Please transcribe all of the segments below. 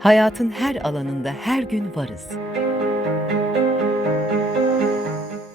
Hayatın her alanında her gün varız.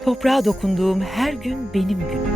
Toprağa dokunduğum her gün benim günüm.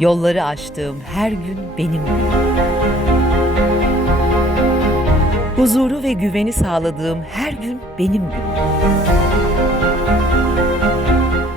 Yolları aştığım her gün benim günüm. Huzuru ve güveni sağladığım her gün benim günüm.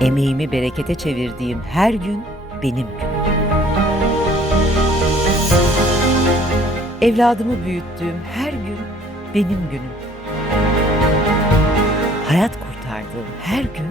Emeğimi berekete çevirdiğim her gün benim günüm. Evladımı büyüttüğüm her gün benim günüm. Hayat kurtardığım her gün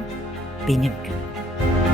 benim günüm.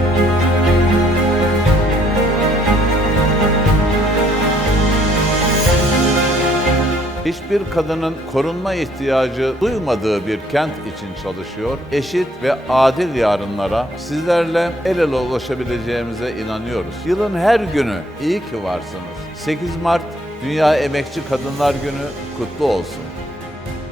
Hiçbir kadının korunma ihtiyacı duymadığı bir kent için çalışıyor. Eşit ve adil yarınlara sizlerle el ele ulaşabileceğimize inanıyoruz. Yılın her günü iyi ki varsınız. 8 Mart Dünya Emekçi Kadınlar Günü kutlu olsun.